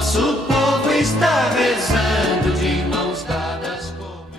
Nosso povo está rezando de mãos dadas.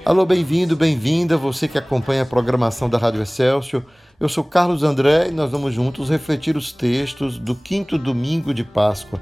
Alô, bem-vindo, bem-vinda, você que acompanha a programação da Rádio Excelsior. Eu sou Carlos André e nós vamos juntos refletir os textos do quinto domingo de Páscoa.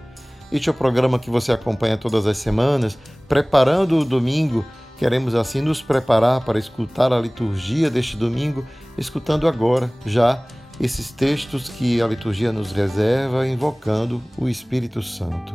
Este é o programa que você acompanha todas as semanas, preparando o domingo. Queremos assim nos preparar para escutar a liturgia deste domingo, escutando agora já esses textos que a liturgia nos reserva, invocando o Espírito Santo.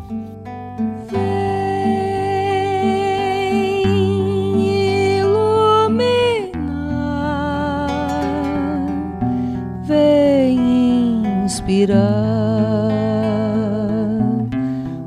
Inspirar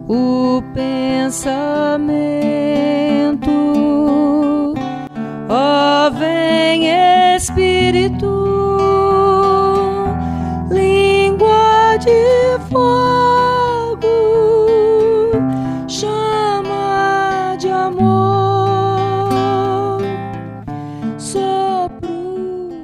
o pensamento.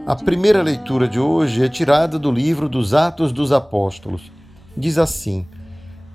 A primeira leitura de hoje é tirada do livro dos Atos dos Apóstolos. Diz assim: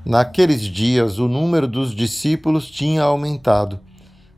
Naqueles dias o número dos discípulos tinha aumentado,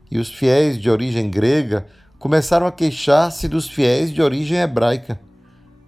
e os fiéis de origem grega começaram a queixar-se dos fiéis de origem hebraica.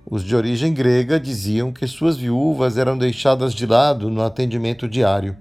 Os de origem grega diziam que suas viúvas eram deixadas de lado no atendimento diário.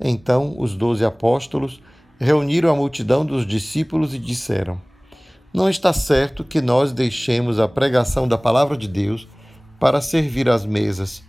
Então os doze apóstolos reuniram a multidão dos discípulos e disseram: Não está certo que nós deixemos a pregação da palavra de Deus para servir às mesas.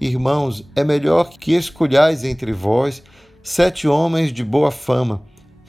Irmãos, é melhor que escolhais entre vós sete homens de boa fama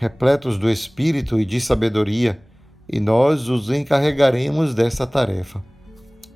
repletos do espírito e de sabedoria, e nós os encarregaremos dessa tarefa.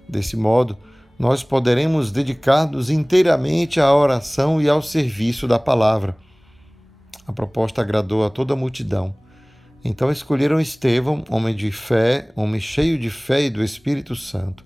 Desse modo, nós poderemos dedicar-nos inteiramente à oração e ao serviço da palavra. A proposta agradou a toda a multidão. Então escolheram Estevão, homem de fé, homem cheio de fé e do Espírito Santo,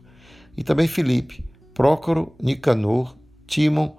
e também Filipe, Prócoro, Nicanor, Timon,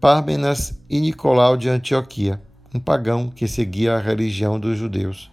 Pármenas e Nicolau de Antioquia um pagão que seguia a religião dos judeus.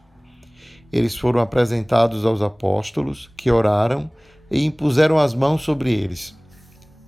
Eles foram apresentados aos apóstolos, que oraram e impuseram as mãos sobre eles.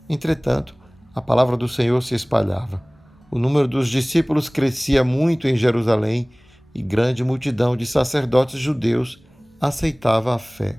Entretanto, a palavra do Senhor se espalhava. O número dos discípulos crescia muito em Jerusalém e grande multidão de sacerdotes judeus aceitava a fé.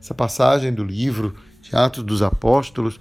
Essa passagem do livro de Atos dos Apóstolos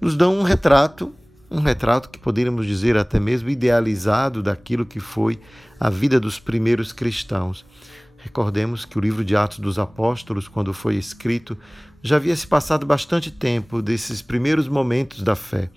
nos dá um retrato um retrato que poderíamos dizer até mesmo idealizado daquilo que foi a vida dos primeiros cristãos. Recordemos que o livro de Atos dos Apóstolos, quando foi escrito, já havia se passado bastante tempo desses primeiros momentos da fé.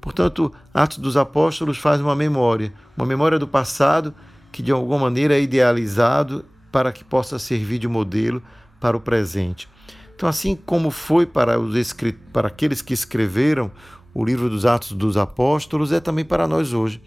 Portanto, Atos dos Apóstolos faz uma memória, uma memória do passado que de alguma maneira é idealizado para que possa servir de modelo para o presente. Então, assim como foi para, os para aqueles que escreveram o livro dos Atos dos Apóstolos é também para nós hoje.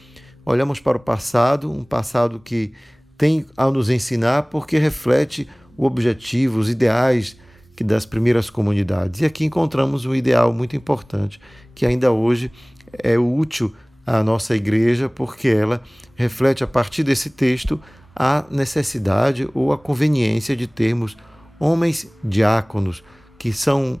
Olhamos para o passado, um passado que tem a nos ensinar porque reflete o objetivo, os ideais que das primeiras comunidades. E aqui encontramos um ideal muito importante que ainda hoje é útil à nossa igreja porque ela reflete a partir desse texto a necessidade ou a conveniência de termos homens diáconos, que são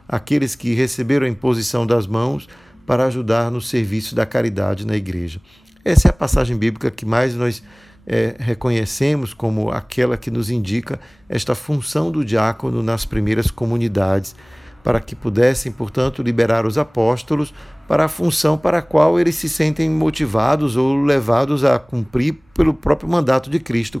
aqueles que receberam a imposição das mãos para ajudar no serviço da caridade na igreja. Essa é a passagem bíblica que mais nós é, reconhecemos como aquela que nos indica esta função do diácono nas primeiras comunidades, para que pudessem, portanto, liberar os apóstolos para a função para a qual eles se sentem motivados ou levados a cumprir pelo próprio mandato de Cristo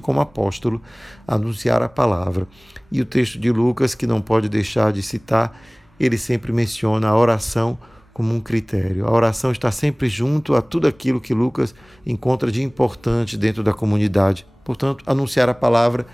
como apóstolo, anunciar a palavra. E o texto de Lucas, que não pode deixar de citar, ele sempre menciona a oração como um critério. A oração está sempre junto a tudo aquilo que Lucas encontra de importante dentro da comunidade. Portanto, anunciar a palavra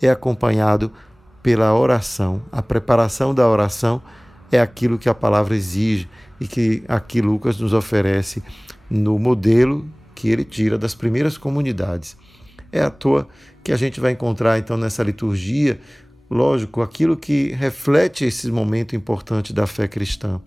é acompanhado pela oração. A preparação da oração é aquilo que a palavra exige e que aqui Lucas nos oferece no modelo que ele tira das primeiras comunidades. É à toa que a gente vai encontrar então nessa liturgia, lógico, aquilo que reflete esse momento importante da fé cristã.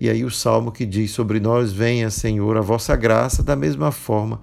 E aí o salmo que diz sobre nós: Venha, Senhor, a vossa graça, da mesma forma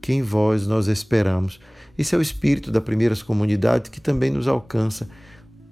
que em vós nós esperamos. Esse é o espírito da primeiras comunidades que também nos alcança.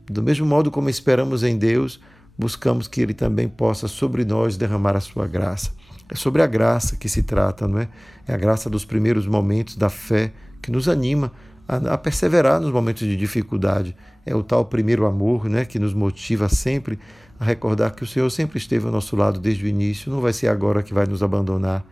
Do mesmo modo como esperamos em Deus, buscamos que Ele também possa sobre nós derramar a sua graça. É sobre a graça que se trata, não é? É a graça dos primeiros momentos da fé que nos anima a, perseverar nos momentos de dificuldade. É o tal primeiro amor, né, que nos motiva sempre a recordar que o Senhor sempre esteve ao nosso lado desde o início, não vai ser agora que vai nos abandonar.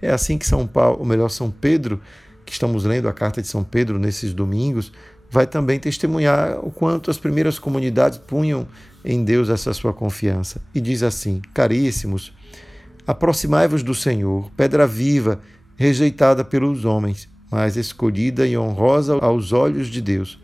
É assim que São Paulo, ou melhor, São Pedro, que estamos lendo a carta de São Pedro nesses domingos, vai também testemunhar o quanto as primeiras comunidades punham em Deus essa sua confiança. E diz assim: Caríssimos, aproximai-vos do Senhor, pedra viva, rejeitada pelos homens, mas escolhida e honrosa aos olhos de Deus.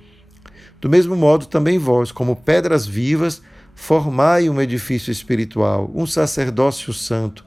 Do mesmo modo, também vós, como pedras vivas, formai um edifício espiritual, um sacerdócio santo,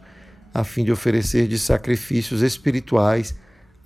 a fim de oferecer de sacrifícios espirituais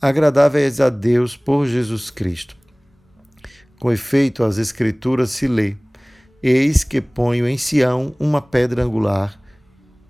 agradáveis a Deus por Jesus Cristo. Com efeito, as Escrituras se lê: Eis que ponho em Sião uma pedra angular,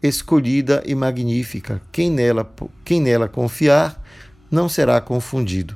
escolhida e magnífica. Quem nela, quem nela confiar não será confundido.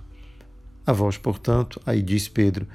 A vós, portanto, aí diz Pedro,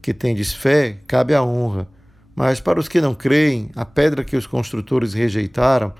que tendes fé, cabe a honra. Mas para os que não creem, a pedra que os construtores rejeitaram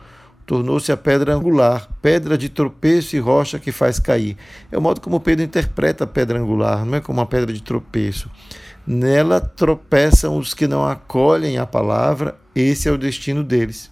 tornou-se a pedra angular, pedra de tropeço e rocha que faz cair. É o modo como Pedro interpreta a pedra angular, não é como uma pedra de tropeço. Nela tropeçam os que não acolhem a palavra, esse é o destino deles.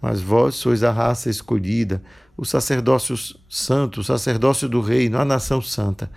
Mas vós sois a raça escolhida, o sacerdócio santo, o sacerdócio do reino, a nação santa,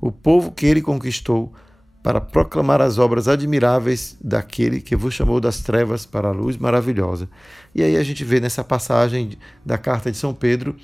o povo que ele conquistou, para proclamar as obras admiráveis daquele que vos chamou das trevas para a luz maravilhosa. E aí a gente vê nessa passagem da carta de São Pedro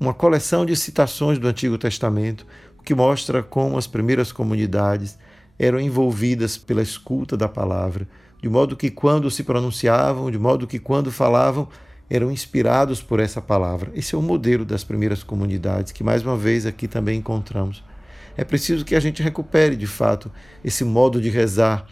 uma coleção de citações do Antigo Testamento, que mostra como as primeiras comunidades eram envolvidas pela escuta da palavra, de modo que quando se pronunciavam, de modo que quando falavam, eram inspirados por essa palavra. Esse é o modelo das primeiras comunidades que mais uma vez aqui também encontramos. É preciso que a gente recupere, de fato, esse modo de rezar,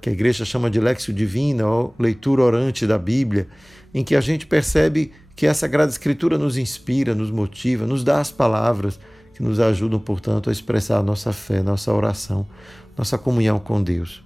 que a igreja chama de lexio divina, ou leitura orante da Bíblia, em que a gente percebe que a Sagrada Escritura nos inspira, nos motiva, nos dá as palavras que nos ajudam, portanto, a expressar a nossa fé, nossa oração, nossa comunhão com Deus.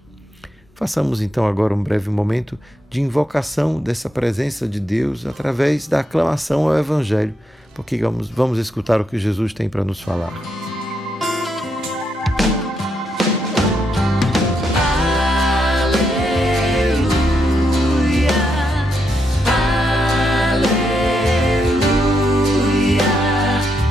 Façamos então agora um breve momento de invocação dessa presença de Deus através da aclamação ao Evangelho, porque vamos, vamos escutar o que Jesus tem para nos falar.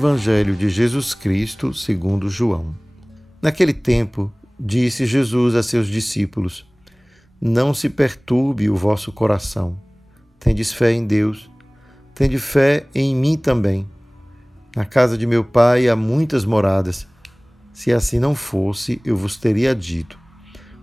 Evangelho de Jesus Cristo, segundo João. Naquele tempo, disse Jesus a seus discípulos: Não se perturbe o vosso coração. Tendes fé em Deus, tende fé em mim também. Na casa de meu pai há muitas moradas. Se assim não fosse, eu vos teria dito: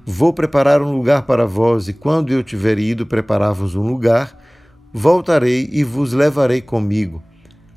Vou preparar um lugar para vós, e quando eu tiver ido preparar-vos um lugar, voltarei e vos levarei comigo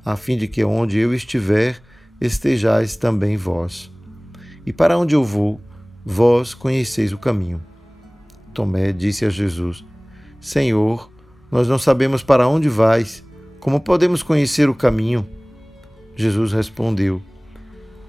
a fim de que onde eu estiver, estejais também vós. E para onde eu vou, vós conheceis o caminho. Tomé disse a Jesus: Senhor, nós não sabemos para onde vais, como podemos conhecer o caminho? Jesus respondeu: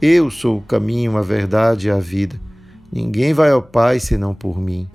Eu sou o caminho, a verdade e a vida. Ninguém vai ao Pai senão por mim.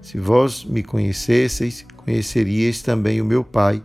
Se vós me conhecesseis, conheceríeis também o meu Pai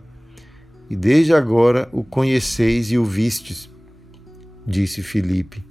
e desde agora o conheceis e o vistes. Disse Filipe: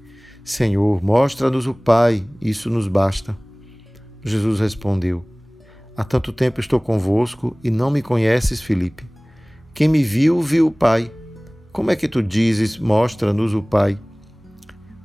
Senhor, mostra-nos o Pai, isso nos basta. Jesus respondeu: Há tanto tempo estou convosco e não me conheces, Filipe. Quem me viu, viu o Pai. Como é que tu dizes, mostra-nos o Pai?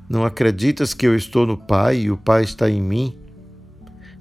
Não acreditas que eu estou no Pai e o Pai está em mim?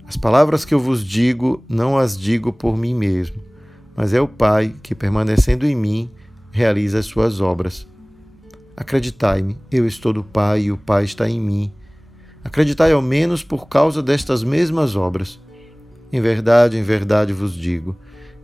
As palavras que eu vos digo, não as digo por mim mesmo mas é o Pai que, permanecendo em mim, realiza as suas obras. Acreditai-me, eu estou do Pai e o Pai está em mim. Acreditai ao menos por causa destas mesmas obras. Em verdade, em verdade vos digo: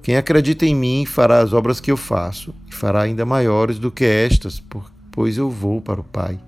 Quem acredita em mim fará as obras que eu faço, e fará ainda maiores do que estas, pois eu vou para o Pai.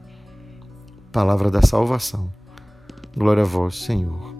Palavra da salvação. Glória a vós, Senhor.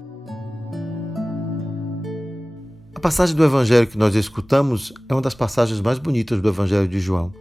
Passagem do Evangelho que nós escutamos é uma das passagens mais bonitas do Evangelho de João,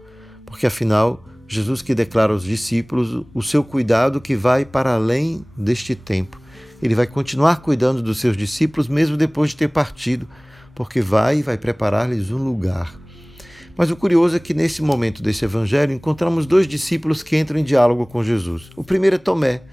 porque afinal, Jesus que declara aos discípulos o seu cuidado que vai para além deste tempo. Ele vai continuar cuidando dos seus discípulos mesmo depois de ter partido, porque vai e vai preparar-lhes um lugar. Mas o curioso é que nesse momento desse evangelho encontramos dois discípulos que entram em diálogo com Jesus. O primeiro é Tomé,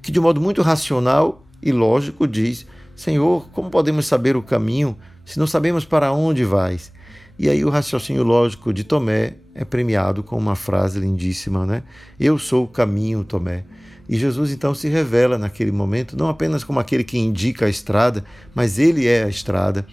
que de modo muito racional e lógico diz: Senhor, como podemos saber o caminho se não sabemos para onde vais? E aí o raciocínio lógico de Tomé é premiado com uma frase lindíssima, né? Eu sou o caminho, Tomé. E Jesus então se revela naquele momento não apenas como aquele que indica a estrada, mas ele é a estrada.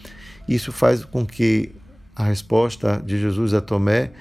Isso faz com que a resposta de Jesus a Tomé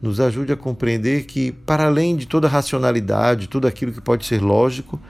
nos ajude a compreender que, para além de toda racionalidade, tudo aquilo que pode ser lógico,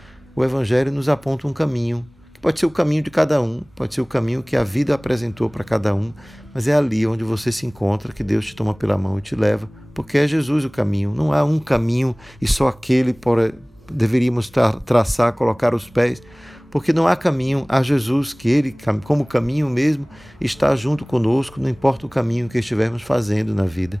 o Evangelho nos aponta um caminho, pode ser o caminho de cada um, pode ser o caminho que a vida apresentou para cada um, mas é ali onde você se encontra que Deus te toma pela mão e te leva, porque é Jesus o caminho. Não há um caminho e só aquele por, deveríamos traçar, colocar os pés, porque não há caminho a Jesus que ele, como caminho mesmo, está junto conosco, não importa o caminho que estivermos fazendo na vida.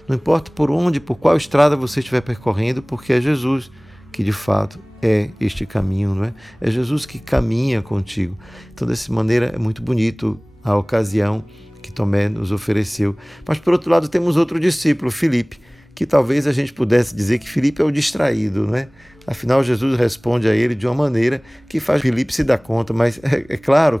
Não importa por onde, por qual estrada você estiver percorrendo, porque é Jesus que de fato é este caminho, não é? É Jesus que caminha contigo. Então, dessa maneira, é muito bonito a ocasião que Tomé nos ofereceu. Mas, por outro lado, temos outro discípulo, Filipe, que talvez a gente pudesse dizer que Filipe é o distraído, não é? Afinal, Jesus responde a ele de uma maneira que faz Filipe se dar conta, mas é, é claro,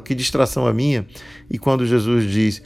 que distração a minha. E quando Jesus diz: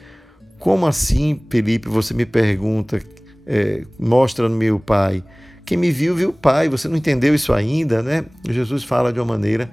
Como assim, Filipe, você me pergunta, é, mostra-me o Pai? Quem me viu, viu o Pai. Você não entendeu isso ainda, né? Jesus fala de uma maneira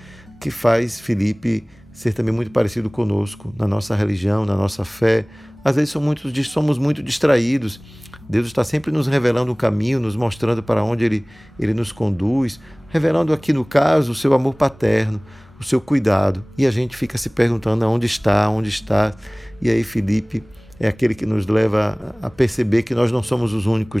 que faz Felipe ser também muito parecido conosco, na nossa religião, na nossa fé. Às vezes somos muito, somos muito distraídos. Deus está sempre nos revelando um caminho, nos mostrando para onde Ele, Ele nos conduz, revelando aqui no caso o seu amor paterno, o seu cuidado. E a gente fica se perguntando onde está, onde está. E aí Felipe é aquele que nos leva a perceber que nós não somos os únicos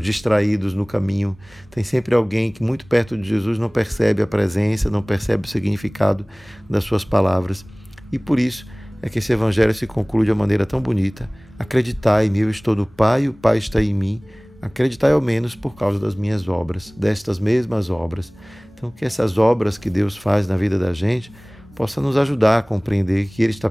distraídos no caminho. Tem sempre alguém que, muito perto de Jesus, não percebe a presença, não percebe o significado das suas palavras. E por isso é que esse evangelho se conclui de uma maneira tão bonita. Acreditai em mim, eu estou no Pai, o Pai está em mim. Acreditai ao menos por causa das minhas obras, destas mesmas obras. Então, que essas obras que Deus faz na vida da gente possa nos ajudar a compreender que Ele está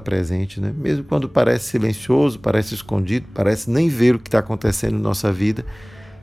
presente, né? mesmo quando parece silencioso, parece escondido, parece nem ver o que está acontecendo na nossa vida,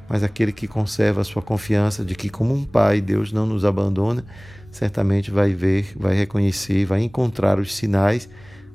mas aquele que conserva a sua confiança de que, como um Pai, Deus não nos abandona, certamente vai ver, vai reconhecer, vai encontrar os sinais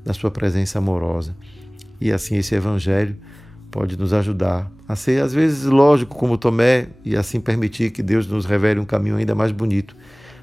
da sua presença amorosa. E assim esse Evangelho pode nos ajudar a ser, às vezes, lógico como Tomé e assim permitir que Deus nos revele um caminho ainda mais bonito,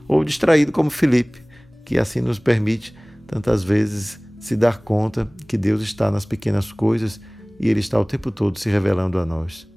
ou distraído como Felipe que assim nos permite tantas vezes se dar conta que Deus está nas pequenas coisas e Ele está o tempo todo se revelando a nós.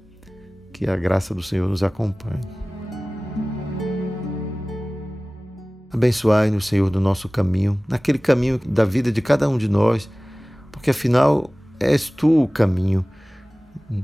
Que a graça do Senhor nos acompanhe. Abençoai-nos, Senhor, no nosso caminho, naquele caminho da vida de cada um de nós, porque afinal és tu o caminho.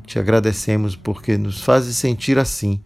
Te agradecemos porque nos fazes sentir assim,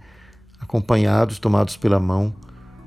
acompanhados, tomados pela mão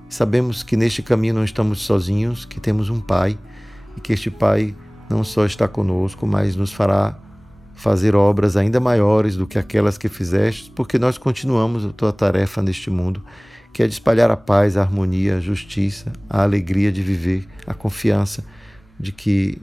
Sabemos que neste caminho não estamos sozinhos, que temos um Pai e que este Pai não só está conosco, mas nos fará fazer obras ainda maiores do que aquelas que fizeste, porque nós continuamos a tua tarefa neste mundo, que é de espalhar a paz, a harmonia, a justiça, a alegria de viver, a confiança de que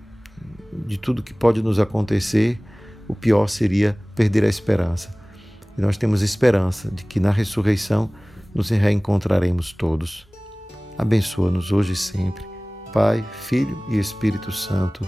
de tudo que pode nos acontecer, o pior seria perder a esperança. E nós temos esperança de que na ressurreição nos reencontraremos todos. Abençoa-nos hoje e sempre. Pai, Filho e Espírito Santo.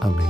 Amém.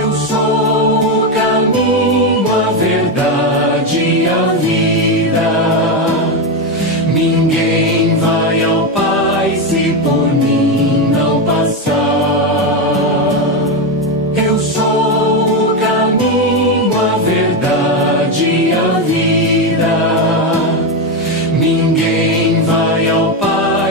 Eu sou o caminho, a verdade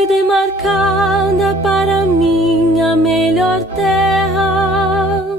Foi demarcada para mim a melhor terra.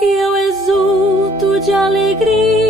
E eu exulto de alegria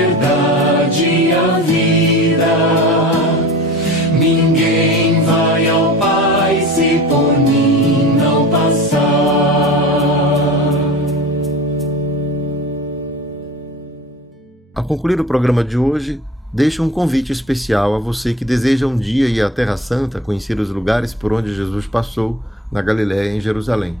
A concluir o programa de hoje, deixo um convite especial a você que deseja um dia ir à Terra Santa, conhecer os lugares por onde Jesus passou na Galiléia em Jerusalém.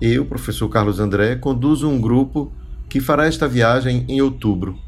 Eu, professor Carlos André, conduzo um grupo que fará esta viagem em outubro.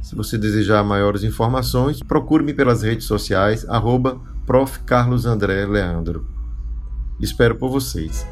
Se você desejar maiores informações, procure-me pelas redes sociais, arroba. Espero por vocês.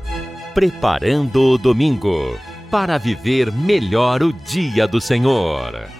Preparando o domingo para viver melhor o dia do Senhor.